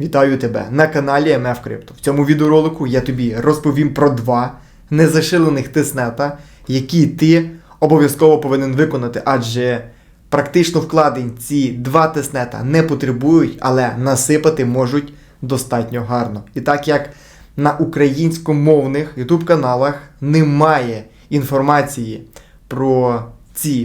Вітаю тебе на каналі MF Crypto. В цьому відеоролику я тобі розповім про два незашилених тиснета, які ти обов'язково повинен виконати, адже практично вкладень ці два тиснета не потребують, але насипати можуть достатньо гарно. І так як на українськомовних YouTube каналах немає інформації про ці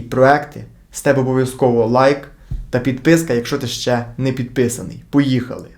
проекти, з тебе обов'язково лайк та підписка, якщо ти ще не підписаний. Поїхали!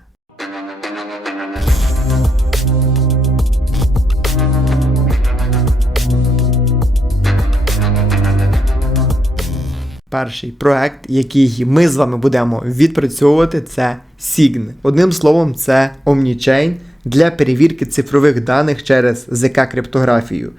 Перший проект, який ми з вами будемо відпрацьовувати, це Sign. Одним словом, це Omnichain для перевірки цифрових даних через ЗК криптографію.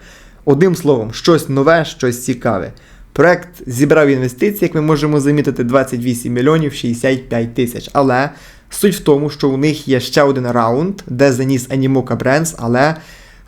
Одним словом, щось нове, щось цікаве. Проект зібрав інвестиції, як ми можемо замітити, 28 мільйонів 65 тисяч. Але суть в тому, що у них є ще один раунд, де заніс Animoca Brands, але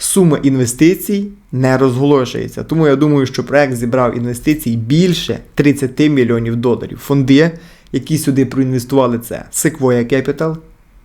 сума інвестицій не розголошується. Тому я думаю, що проект зібрав інвестицій більше 30 мільйонів доларів. Фонди, які сюди проінвестували, це Sequoia Capital,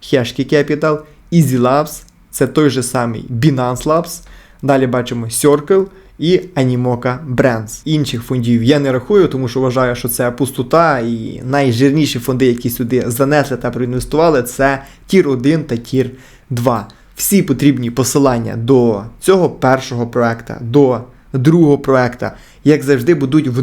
Hashkey Capital, Easy Labs, це той же самий Binance Labs. Далі бачимо Circle і Animoca Brands. Інших фондів я не рахую, тому що вважаю, що це пустота, і найжирніші фонди, які сюди занесли та проінвестували, це Тір 1 та Тір 2. Всі потрібні посилання до цього першого проекта, до другого проекта, як завжди, будуть в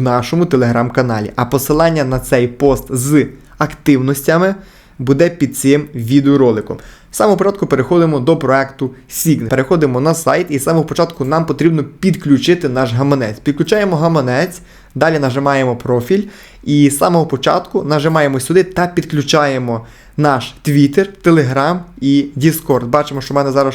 нашому телеграм-каналі. А посилання на цей пост з активностями буде під цим відеороликом. З самого початку переходимо до проекту Sign. Переходимо на сайт, і з самого початку нам потрібно підключити наш гаманець. Підключаємо гаманець, далі нажимаємо профіль, і з самого початку нажимаємо сюди та підключаємо наш Twitter, Telegram і Discord. Бачимо, що в мене зараз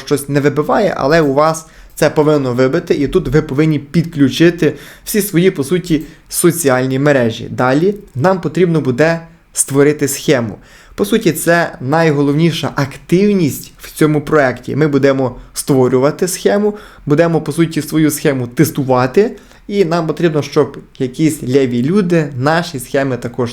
щось не вибиває, але у вас це повинно вибити, і тут ви повинні підключити всі свої, по суті, соціальні мережі. Далі нам потрібно буде створити схему. По суті, це найголовніша активність в цьому проєкті. Ми будемо створювати схему, будемо, по суті, свою схему тестувати. І нам потрібно, щоб якісь ліві люди наші схеми також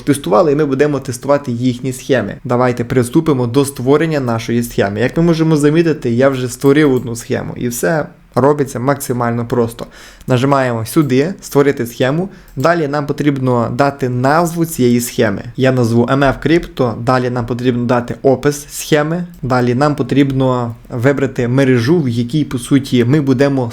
тестували, і ми будемо тестувати їхні схеми. Давайте приступимо до створення нашої схеми. Як ми можемо замітити, я вже створив одну схему, і все робиться максимально просто. Нажимаємо сюди, створити схему. Далі нам потрібно дати назву цієї схеми. Я назву MF Crypto, далі нам потрібно дати опис схеми. Далі нам потрібно вибрати мережу, в якій, по суті, ми будемо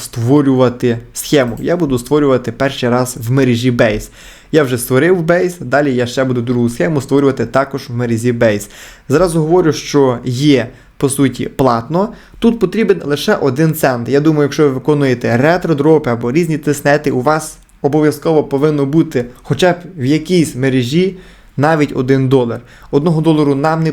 створювати схему. Я буду створювати перший раз в мережі Base. Я вже створив Base, далі я ще буду другу схему створювати також в мережі Base. Зразу говорю, що є по суті, платно. Тут потрібен лише один цент. Я думаю, якщо ви виконуєте ретро-дропи або різні тиснети, у вас обов'язково повинно бути хоча б в якійсь мережі навіть один долар. Одного долару нам не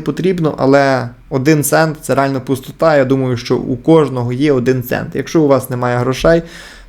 потрібно, але один цент це реально пустота. Я думаю, що у кожного є один цент. Якщо у вас немає грошей,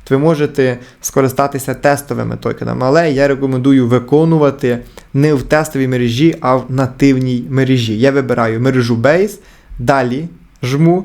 то ви можете скористатися тестовими токенами. Але я рекомендую виконувати не в тестовій мережі, а в нативній мережі. Я вибираю мережу Base. Далі жму.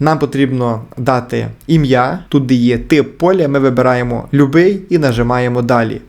Нам потрібно дати ім'я. Тут де є тип поля, ми вибираємо любий і нажимаємо далі.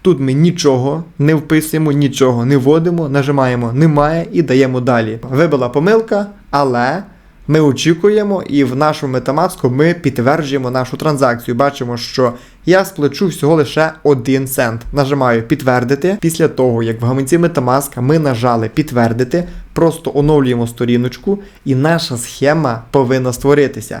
Тут ми нічого не вписуємо, нічого не вводимо, нажимаємо немає і даємо далі. Вибила помилка, але ми очікуємо, і в нашому Metamask ми підтверджуємо нашу транзакцію. Бачимо, що я сплачу всього лише 1 цент. Нажимаю підтвердити. Після того, як в гаманці Metamask ми нажали підтвердити, просто оновлюємо сторіночку, і наша схема повинна створитися.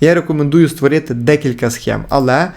Я рекомендую створити декілька схем, але.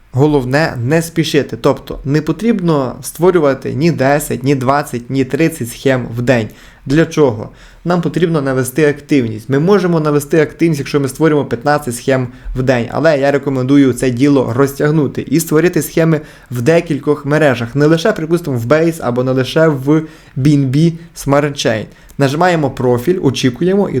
Головне не спішити. Тобто не потрібно створювати ні 10, ні 20, ні 30 схем в день. Для чого? Нам потрібно навести активність. Ми можемо навести активність, якщо ми створюємо 15 схем в день, але я рекомендую це діло розтягнути і створити схеми в декількох мережах, не лише, припустимо, в Base або не лише в BNB Smart Chain. Нажимаємо профіль, очікуємо, і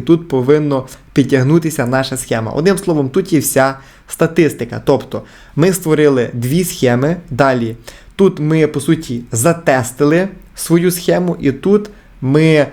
тут повинно підтягнутися наша схема. Одним словом, тут є вся статистика. Тобто ми створили дві схеми. Далі тут ми, по суті, затестили свою схему, і тут ми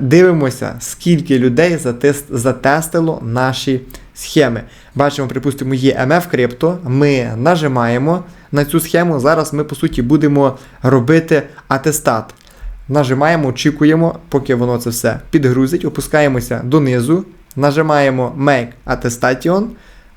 дивимося, скільки людей затест, затестило наші схеми. Бачимо, припустимо, є MF Crypto, Ми нажимаємо на цю схему. Зараз ми, по суті, будемо робити атестат. Нажимаємо, очікуємо, поки воно це все підгрузить, опускаємося донизу, нажимаємо Make Attestation.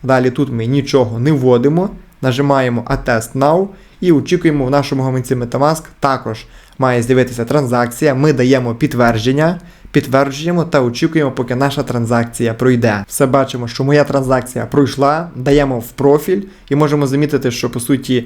Далі тут ми нічого не вводимо. Нажимаємо Attest Now і очікуємо в нашому гаманці Metamask також має з'явитися транзакція. Ми даємо підтвердження, підтверджуємо та очікуємо, поки наша транзакція пройде. Все бачимо, що моя транзакція пройшла, даємо в профіль і можемо замітити, що по суті.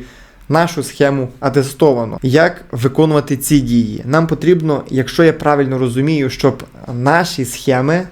Нашу схему атестовано. Як виконувати ці дії? Нам потрібно, якщо я правильно розумію, щоб наші схеми,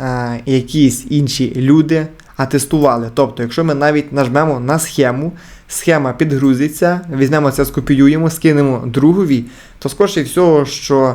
е, якісь інші люди атестували. Тобто, якщо ми навіть нажмемо на схему, схема підгрузиться, візьмемо це, скопіюємо, скинемо другові, то скоріше всього, що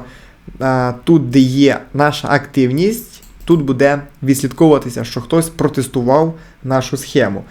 а, тут, де є наша активність, тут буде відслідковуватися, що хтось протестував нашу схему.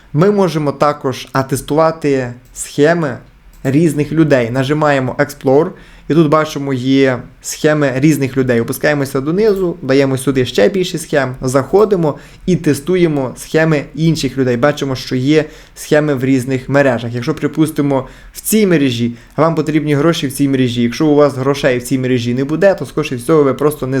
Ми можемо також атестувати схеми різних людей. Нажимаємо Explore, і тут бачимо є схеми різних людей. Опускаємося донизу, даємо сюди ще більше схем, заходимо і тестуємо схеми інших людей. Бачимо, що є схеми в різних мережах. Якщо, припустимо, в цій мережі вам потрібні гроші в цій мережі. Якщо у вас грошей в цій мережі не буде, то скоріше всього ви просто не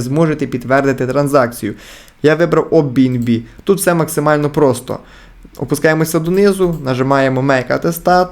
зможете підтвердити транзакцію. Я вибрав OBNB. Тут все максимально просто. Опускаємося донизу, нажимаємо Make Attestat.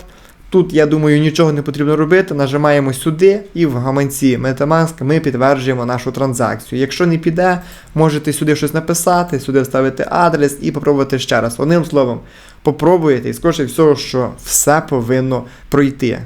Тут, я думаю, нічого не потрібно робити. Нажимаємо сюди і в гаманці Metamask ми підтверджуємо нашу транзакцію. Якщо не піде, можете сюди щось написати, сюди вставити адрес і попробувати ще раз. Одним словом, попробуєте і скоріше всього, що все повинно пройти.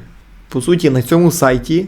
По суті, на цьому сайті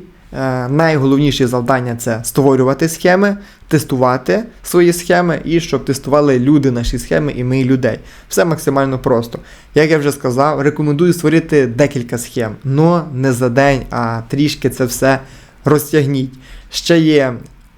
найголовніші завдання це створювати схеми, тестувати свої схеми і щоб тестували люди наші схеми і ми людей. Все максимально просто. Як я вже сказав, рекомендую створити декілька схем, но не за день, а трішки це все розтягніть. Ще є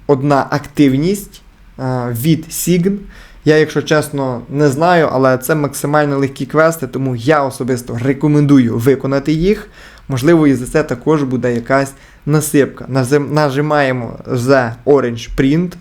одна активність е, від Sign. Я, якщо чесно, не знаю, але це максимально легкі квести, тому я особисто рекомендую виконати їх. Можливо, і за це також буде якась насипка. Нажимаємо The Orange Print.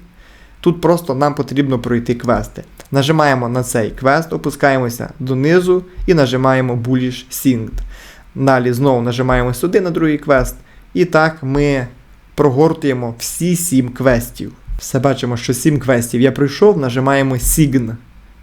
Тут просто нам потрібно пройти квести. Нажимаємо на цей квест, опускаємося донизу і нажимаємо Bullish Synced. Далі знову нажимаємо сюди на другий квест. І так ми прогортуємо всі 7 квестів. Все бачимо, що 7 квестів я пройшов, нажимаємо Sign,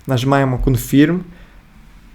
нажимаємо Confirm.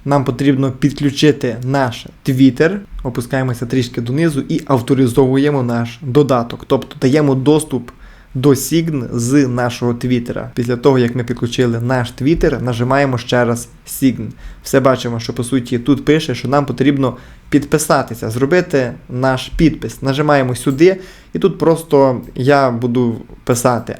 Нам потрібно підключити наш Twitter, опускаємося трішки донизу і авторизовуємо наш додаток. Тобто даємо доступ до Sign з нашого Твіттера. Після того, як ми підключили наш Твіттер, нажимаємо ще раз Sign. Все бачимо, що по суті тут пише, що нам потрібно підписатися, зробити наш підпис. Нажимаємо сюди, і тут просто я буду писати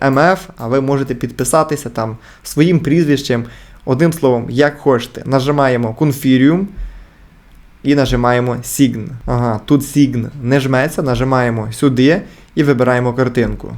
MF, а ви можете підписатися там своїм прізвищем. Одним словом, як хочете, нажимаємо Confirium і нажимаємо Sign. Ага, тут Sign не жметься, нажимаємо сюди і вибираємо картинку.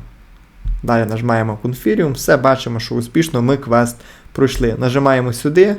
Далі нажимаємо Confirium, все бачимо, що успішно ми квест пройшли. Нажимаємо сюди.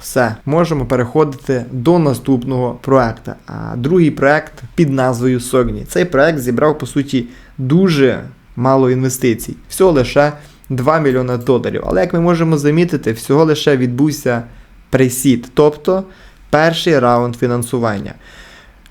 Все, можемо переходити до наступного проекту. А другий проект під назвою Sogni. Цей проект зібрав, по суті, дуже мало інвестицій. Всього лише 2 мільйони доларів. Але як ми можемо замітити, всього лише відбувся пресід, тобто перший раунд фінансування.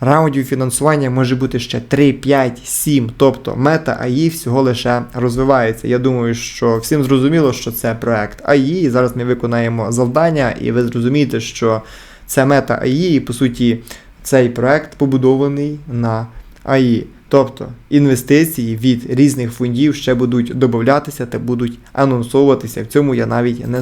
Раундів фінансування може бути ще 3, 5, 7, тобто мета АІ всього лише розвивається. Я думаю, що всім зрозуміло, що це проект АІ, і зараз ми виконаємо завдання, і ви зрозумієте, що це мета АІ, і по суті цей проект побудований на АІ. Тобто інвестиції від різних фондів ще будуть додатися та будуть анонсовуватися. В цьому я навіть не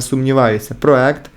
сумніваюся. Проект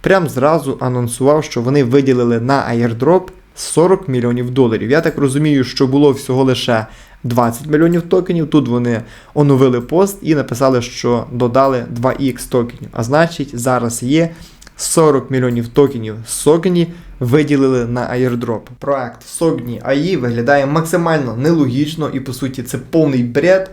прям зразу анонсував, що вони виділили на airdrop 40 мільйонів доларів. Я так розумію, що було всього лише 20 мільйонів токенів. Тут вони оновили пост і написали, що додали 2х токенів. А значить, зараз є 40 мільйонів токенів Sogni виділили на airdrop. Проект Sogni AI виглядає максимально нелогічно і по суті це повний бред.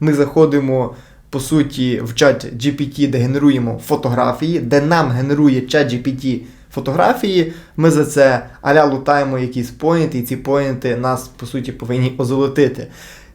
Ми заходимо. По суті, в чат GPT, де генеруємо фотографії, де нам генерує чат GPT фотографії, ми за це аля лутаємо якісь поінти, і ці поінти нас, по суті, повинні озолотити.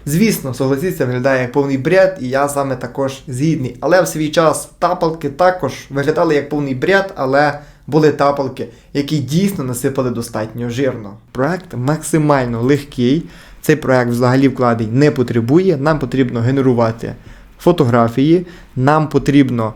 Звісно, согласіться, виглядає як повний бред, і я саме також згідний. Але в свій час тапалки також виглядали як повний бред, але були тапалки, які дійсно насипали достатньо жирно. Проект максимально легкий. цей проект взагалі вкладень не потребує. Нам потрібно генерувати фотографії, нам потрібно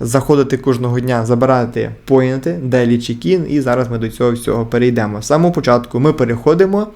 заходити кожного дня, забирати поінти, daily check-in, і зараз ми до цього всього перейдемо. З самого початку ми переходимо.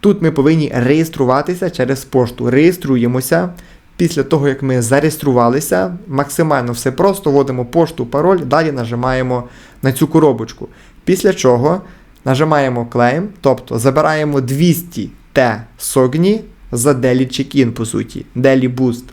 Тут ми повинні реєструватися через пошту. Реєструємося. Після того, як ми зареєструвалися, максимально все просто вводимо пошту, пароль, далі нажимаємо на цю коробочку. Після чого нажимаємо Claim, тобто забираємо 200 Т Согні за Daily Check-in, по суті, Daily Boost.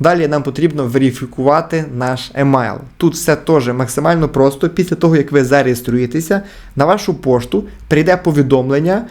Далі нам потрібно верифікувати наш емайл. Тут все теж максимально просто. Після того, як ви зареєструєтеся, на вашу пошту прийде повідомлення.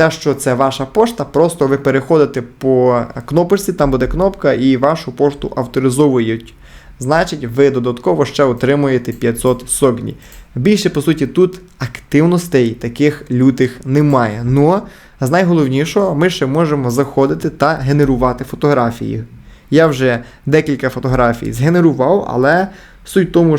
Те, що це ваша пошта, просто ви переходите по кнопочці, там буде кнопка, і вашу пошту авторизовують. Значить, ви додатково ще отримуєте 500 согні. Більше, по суті, тут активностей таких лютих немає. Но з найголовнішого, ми ще можемо заходити та генерувати фотографії. Я вже декілька фотографій згенерував, але суть в тому,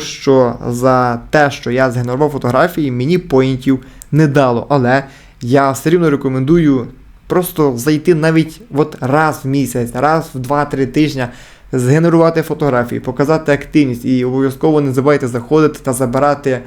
що за те, що я згенерував фотографії, мені поінтів не дало. Але я все рівно рекомендую просто зайти навіть от раз в місяць, раз в 2-3 тижні, згенерувати фотографії, показати активність і обов'язково не забувайте заходити та забирати.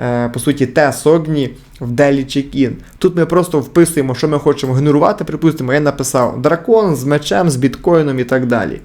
е, По суті, те согні в Daily Check-in. Тут ми просто вписуємо, що ми хочемо генерувати. Припустимо, я написав дракон з мечем, з біткоїном і так далі.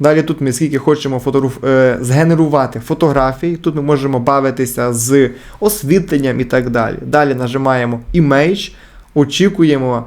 Далі тут ми скільки хочемо фотограф... е, згенерувати фотографій. Тут ми можемо бавитися з освітленням і так далі. Далі нажимаємо Image, очікуємо,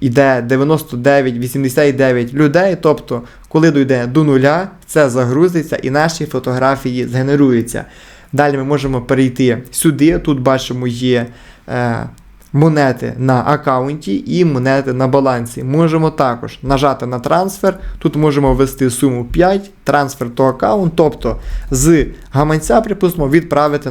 іде 99-89 людей. Тобто, коли дійде до нуля, це загрузиться і наші фотографії згенеруються. Далі ми можемо перейти сюди. Тут бачимо є. Е, монети на аккаунті і монети на балансі. Можемо також нажати на трансфер. Тут можемо ввести суму 5, трансфер то аккаунт, тобто з гаманця, припустимо, відправити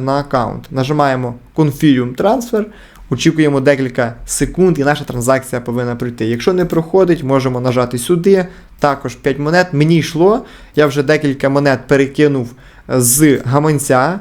на аккаунт. Нажимаємо Confirm Transfer, очікуємо декілька секунд, і наша транзакція повинна пройти. Якщо не проходить, можемо нажати сюди. Також 5 монет. Мені йшло. Я вже декілька монет перекинув з гаманця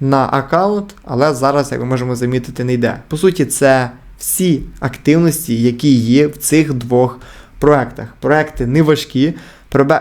на аккаунт, але зараз, як ми можемо замітити, не йде. По суті, це всі активності, які є в цих двох проектах. Проекти не важкі,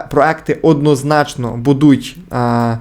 проекти однозначно будуть а,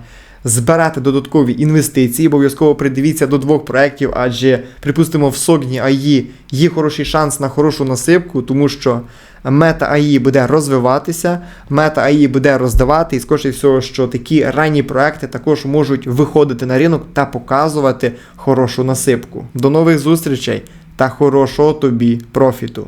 збирати додаткові інвестиції. Обов'язково придивіться до двох проєктів, адже, припустимо, в Согні АІ є хороший шанс на хорошу насипку, тому що мета АІ буде розвиватися, мета АІ буде роздавати, і скоріше всього, що такі ранні проекти також можуть виходити на ринок та показувати хорошу насипку. До нових зустрічей та хорошого тобі профіту!